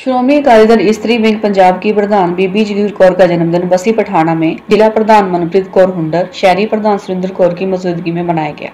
श्रोमणी अकाली दल स्त्री विंग पंजाब की प्रधान बीबी जगीर कौर का जन्मदिन बसी पठाना में जिला प्रधान मनप्रीत कौर हुंडर शहरी प्रधान सुरेंद्र कौर की मौजूदगी में मनाया गया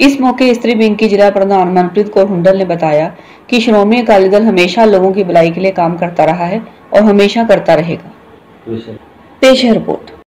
इस मौके स्त्री विंग की जिला प्रधान मनप्रीत कौर हुंडर ने बताया कि श्रोमी अकाली दल हमेशा लोगों की भलाई के लिए काम करता रहा है और हमेशा करता रहेगा पेश है रिपोर्ट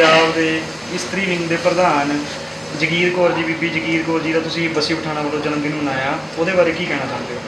ਪੰਜਾਬ ਦੇ ਇਸਤਰੀ ਵਿੰਗ ਦੇ ਪ੍ਰਧਾਨ ਜਗੀਰ ਕੌਰ ਜੀ, ਬੀਬੀ ਜਗੀਰ ਕੌਰ ਜੀ ਦਾ ਤੁਸੀਂ ਬਸੀ ਪਠਾਣਾ ਵੱਲੋਂ ਜਨਮ ਦਿਨ ਮਨਾਇਆ। ਉਹਦੇ ਬਾਰੇ ਕੀ ਕਹਿਣਾ ਚਾਹੁੰਦੇ ਹੋ?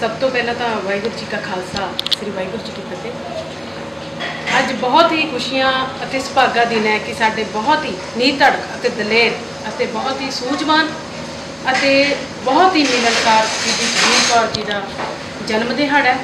ਸਭ ਤੋਂ ਪਹਿਲਾਂ ਤਾਂ ਵਾਹਿਗੁਰੂ ਜੀ ਕਾ ਖਾਲਸਾ, ਸ੍ਰੀ ਵਾਹਿਗੁਰੂ ਜੀ ਕੀ ਫਤਿਹ। ਅੱਜ ਬਹੁਤ ਹੀ ਖੁਸ਼ੀਆਂ ਅਤੇ ਸੁਭਾਗਾ ਦਿਨ ਹੈ ਕਿ ਸਾਡੇ ਬਹੁਤ ਹੀ ਨੀਤੜਕ ਅਤੇ ਦਲੇਰ ਅਤੇ ਬਹੁਤ ਹੀ ਸੂਝਵਾਨ ਅਤੇ ਬਹੁਤ ਹੀ ਮਿਲਨਸਾਰ ਬੀਬੀ ਜਗੀਰ ਕੌਰ ਜੀ ਦਾ ਜਨਮ ਦਿਹਾੜਾ ਹੈ।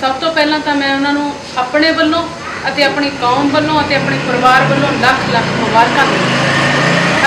ਸਭ ਤੋਂ ਪਹਿਲਾਂ ਤਾਂ ਮੈਂ ਉਹਨਾਂ ਨੂੰ ਆਪਣੇ ਵੱਲੋਂ ਅਤੇ ਆਪਣੀ ਕੌਮ ਵੱਲੋਂ ਅਤੇ ਆਪਣੇ ਪਰਿਵਾਰ ਵੱਲੋਂ ਲੱਖ ਲੱਖ ਮੁਬਾਰਕਾਂ ਦਿੰਦੀ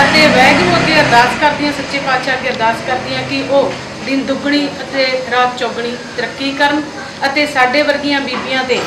ਅਤੇ ਵਾਹਿਗੁਰੂ ਅੱਗੇ ਅਰਦਾਸ ਕਰਦੀ ਹਾਂ, ਸੱਚੇ ਪਾਤਸ਼ਾਹ ਅੱਗੇ ਅਰਦਾਸ ਕਰਦੀ ਹਾਂ ਕਿ ਉਹ ਦਿਨ ਦੁੱਗਣੀ ਅਤੇ ਰਾਤ ਚੌਗਣੀ ਤਰੱਕੀ ਕਰਨ ਅਤੇ ਸਾਡੇ ਵਰਗੀਆਂ ਬੀਬੀਆਂ ਤੇ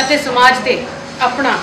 ਅਤੇ ਸਮਾਜ ਤੇ ਆਪਣਾ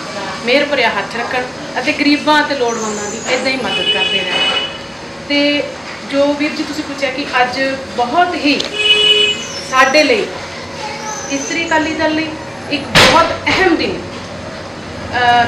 ਮਿਹਰ ਭਰਿਆ ਹੱਥ ਰੱਖਣ ਅਤੇ ਗਰੀਬਾਂ ਅਤੇ ਲੋੜਵੰਦਾਂ ਦੀ ਇਦਾਂ ਹੀ ਮਦਦ ਕਰਦੇ ਰਹਿਣ। ਤੇ ਜੋ ਵੀਰ ਜੀ ਤੁਸੀਂ ਪੁੱਛਿਆ ਕਿ ਅੱਜ ਬਹੁਤ ਹੀ ਸਾਡੇ ਲਈ ਇਸਤਰੀ ਅਕਾਲੀ ਦਲ ਲਈ ਇੱਕ ਬਹੁਤ ਅਹਿਮ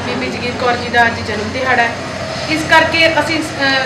ਬੀਬੀ ਜਗੀਰ ਕੌਰ ਜੀ ਦਾ ਅੱਜ ਜਨਮ ਦਿਹਾੜਾ ਹੈ। ਇਸ ਕਰਕੇ ਅਸੀਂ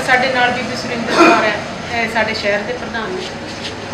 ਸਾਡੇ ਨਾਲ ਬੀਬੀ ਸੁਰਿੰਦਰ ਕੌਰ ਹੈ ਸਾਡੇ ਸ਼ਹਿਰ ਦੇ ਪ੍ਰਧਾਨ ਨੇ।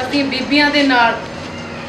ਅਸੀਂ ਬੀਬੀਆਂ ਦੇ ਨਾਲ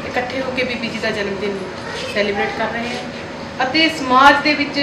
ਇਕੱਠੇ ਹੋ ਕੇ ਬੀਬੀ ਜੀ ਦਾ ਜਨਮ ਦਿਨ ਸੈਲੀਬ੍ਰੇਟ ਕਰ ਰਹੇ ਹਾਂ। ਅਤੇ ਸਮਾਜ ਦੇ ਵਿੱਚ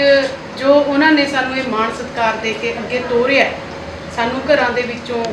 ਜੋ ਉਹਨਾਂ ਨੇ ਸਾਨੂੰ ਇਹ ਮਾਣ ਸਤਿਕਾਰ ਦੇ ਕੇ ਅੱਗੇ ਤੋਰਿਆ, ਸਾਨੂੰ ਘਰਾਂ ਦੇ ਵਿੱਚੋਂ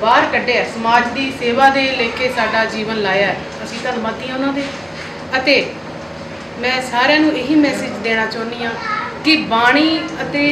ਬਾਹਰ ਕੱਢਿਆ, ਸਮਾਜ ਦੀ ਸੇਵਾ ਦੇ ਲੈ ਕੇ ਸਾਡਾ ਜੀਵਨ ਲਾਇਆ। ਅਸੀਂ ਧੰਨਵਾਦੀ ਹਾਂ ਉਹਨਾਂ ਦੇ। ਅਤੇ ਮੈਂ ਸਾਰਿਆਂ ਨੂੰ ਇਹੀ ਮੈਸੇਜ ਦੇਣਾ ਚਾਹੁੰਦੀ ਹਾਂ ਕਿ ਬਾਣੀ ਅਤੇ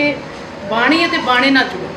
ਬਾਣੀ ਅਤੇ ਬਾਣੇ ਨਾਲ ਜੁੜੋ।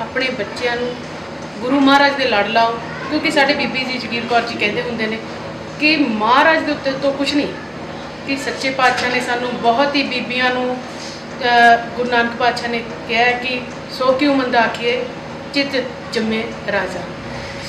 ਆਪਣੇ ਬੱਚਿਆਂ ਨੂੰ ਗੁਰੂ ਮਹਾਰਾਜ ਦੇ ਲੜ ਲਾਓ, ਕਿਉਂਕਿ ਸਾਡੇ ਬੀਬੀ ਜੀ ਜਗੀਰ ਕੌਰ ਜੀ ਕਹਿੰਦੇ ਹੁੰਦੇ ਨੇ ਕਿ ਮਹਾਰਾਜ ਦੇ ਉੱਤੇ ਤੋਂ ਕੁਝ ਨਹੀਂ, ਕਿ ਸੱਚੇ ਪਾਤਸ਼ਾਹ ਨੇ ਸਾਨੂੰ ਬਹੁਤ ਹੀ ਬੀਬੀਆਂ ਨੂੰ ਗੁਰੂ ਨਾਨਕ ਪਾਤਸ਼ਾਹ ਨੇ ਕਿਹਾ ਕਿ ਸੋ ਕਿਉ ਮੰਦਾ ਆਖੀਏ ਚਿਤ ਜੰਮੇ ਰਾਜਾ।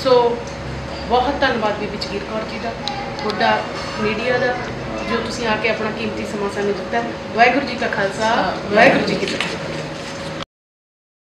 ਸੋ ਬਹੁਤ ਧੰਨਵਾਦ ਬੀਬੀ ਜਗੀਰ ਕੌਰ ਜੀ ਦਾ, ਤੁਹਾਡਾ ਮੀਡੀਆ ਦਾ। ਜੋ ਤੁਸੀਂ ਆ ਕੇ ਆਪਣਾ ਕੀਮਤੀ ਸਮਾਂ ਸਾਨੂੰ ਦਿੱਤਾ, ਵਾਹਿਗੁਰੂ ਜੀ ਕਾ ਖਾਲਸਾ, ਵਾਹਿਗੁਰੂ ਜੀ ਕੀ ਫਤਿਹ।